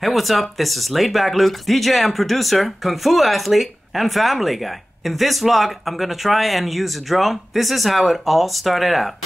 Hey, what's up? This is Laidback Luke, DJ and producer, Kung Fu athlete, and family guy. In this vlog, I'm gonna try and use a drone. This is how it all started out.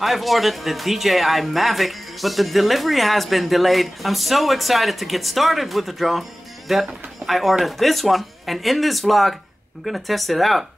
I've ordered the DJI Mavic, but the delivery has been delayed. I'm so excited to get started with the drone that I ordered this one, and in this vlog, I'm gonna test it out.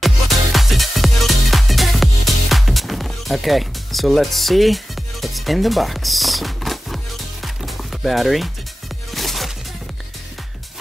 Okay, so let's see what's in the box battery.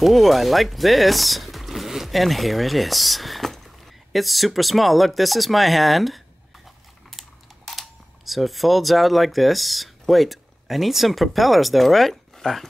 Oh, I like this. And here it is. It's super small. Look, this is my hand. So it folds out like this. Wait, I need some propellers though, right? Ah.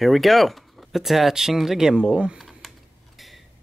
Here we go. Attaching the gimbal.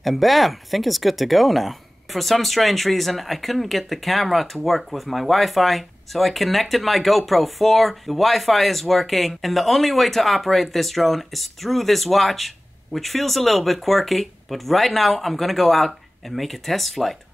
And bam, I think it's good to go now. For some strange reason, I couldn't get the camera to work with my Wi-Fi, so I connected my GoPro 4, the Wi-Fi is working, and the only way to operate this drone is through this watch, which feels a little bit quirky, but right now I'm gonna go out and make a test flight.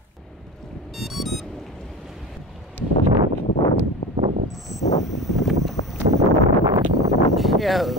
Yeah.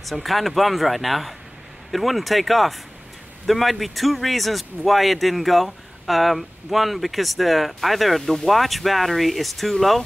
So I'm kind of bummed right now. It wouldn't take off. There might be two reasons why it didn't go. Um, one, because the either the watch battery is too low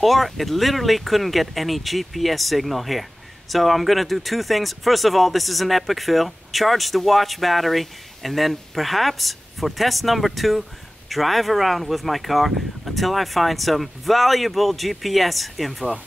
or it literally couldn't get any GPS signal here. So I'm gonna do two things. First of all, this is an epic fail. Charge the watch battery and then perhaps for test number two, drive around with my car until I find some valuable GPS info.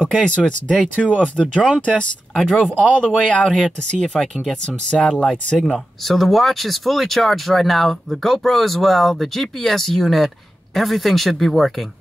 Okay, so it's day two of the drone test. I drove all the way out here to see if I can get some satellite signal. So the watch is fully charged right now, the GoPro as well, the GPS unit, everything should be working.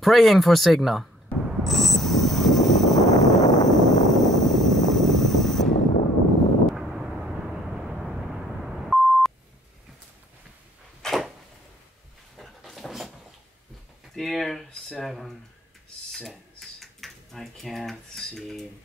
Praying for signal. Dear Seven Sense. I can't seem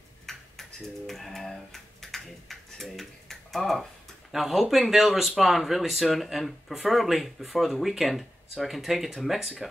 to have it take off. Now hoping they'll respond really soon and preferably before the weekend so I can take it to Mexico.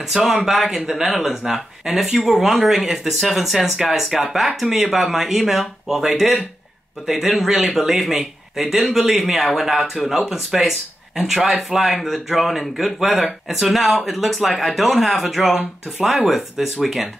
And so I'm back in the Netherlands now. And if you were wondering if the 7 Sense guys got back to me about my email, well they did, but they didn't really believe me. They didn't believe me I went out to an open space and tried flying the drone in good weather. And so now it looks like I don't have a drone to fly with this weekend.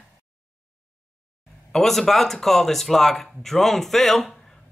I was about to call this vlog Drone Fail,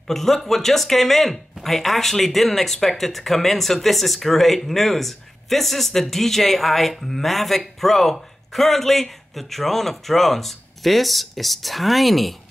but look what just came in. I actually didn't expect it to come in, so this is great news. This is the DJI Mavic Pro, currently the drone of drones. This is tiny.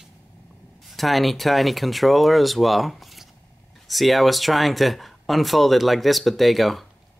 Tiny, tiny controller as well. See, I was trying to unfold it like this, but they go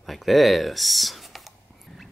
like this.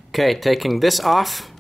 Okay, taking this off.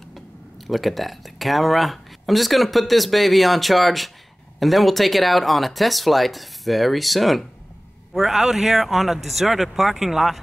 Look at that, the camera. I'm just gonna put this baby on charge and then we'll take it out on a test flight very soon. We're out here on a deserted parking lot.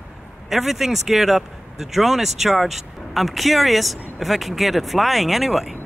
Everything's geared up, the drone is charged. I'm curious if I can get it flying anyway.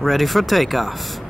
Ready for takeoff.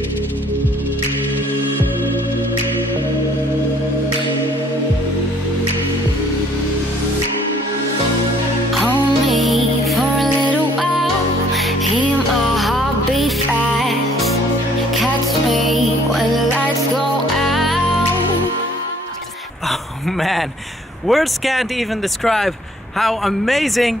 Oh man, words can't even describe how amazing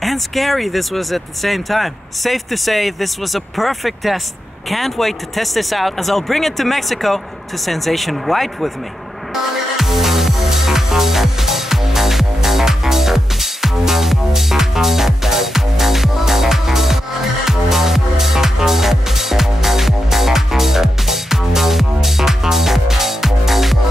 and scary this was at the same time. Safe to say, this was a perfect test. Can't wait to test this out as I'll bring it to Mexico to Sensation White with me.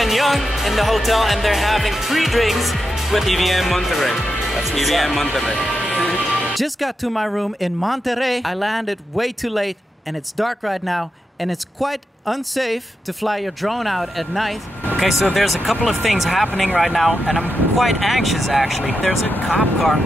And Young in the hotel, and they're having free drinks with EVM Monterrey. That's EVM. Monterrey. Just got to my room in Monterrey. I landed way too late and it's dark right now and it's quite unsafe to fly your drone out at night. Okay, so there's a couple of things happening right now, and I'm quite anxious actually. There's a cop car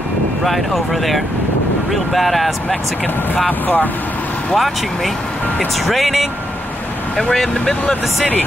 right over there, a real badass Mexican cop car watching me. It's raining, and we're in the middle of the city.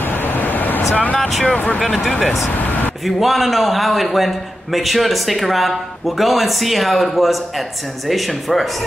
So I'm not sure if we're gonna do this. If you wanna know how it went, make sure to stick around. We'll go and see how it was at Sensation first.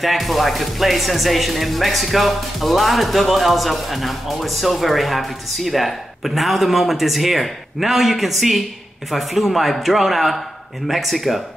Thankful I could play Sensation in Mexico. A lot of double L's up and I'm always so very happy to see that. But now the moment is here. Now you can see if I flew my drone out in Mexico.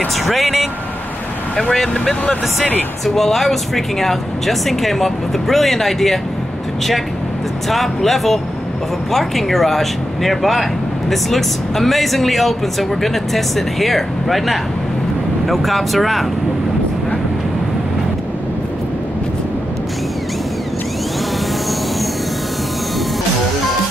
It's raining and we're in the middle of the city. So while I was freaking out, Justin came up with the brilliant idea to check the top level of a parking garage nearby. This looks amazingly open, so we're gonna test it here, right now. No cops around.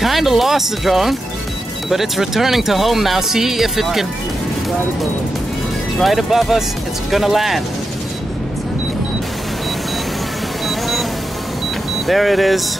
Kind of lost the drone, but it's returning to home now. See if it can. It's right above us. It's gonna land. There it is.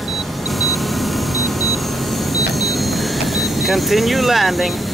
Continue landing.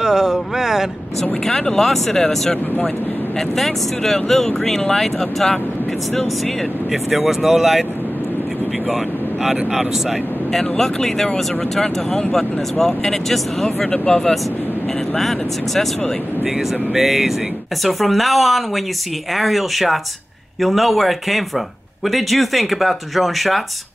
Oh man. So we kind of lost it at a certain point, and thanks to the little green light up top, you could still see it. If there was no light, it would be gone, out of, out of sight. And luckily there was a return to home button as well, and it just hovered above us and it landed successfully. Thing is amazing. And so from now on, when you see aerial shots, you'll know where it came from. What did you think about the drone shots?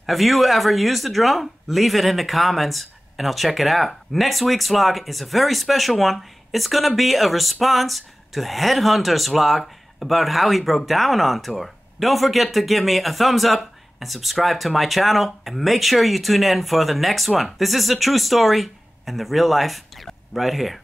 Have you ever used a drone? Leave it in the comments and I'll check it out. Next week's vlog is a very special one. It's gonna be a response to Headhunterz' vlog about how he broke down on tour. Don't forget to give me a thumbs up and subscribe to my channel and make sure you tune in for the next one. This is a true story and the real life right here.